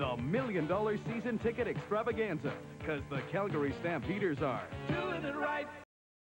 the Million Dollar Season Ticket Extravaganza, because the Calgary Stampeders are doing it right.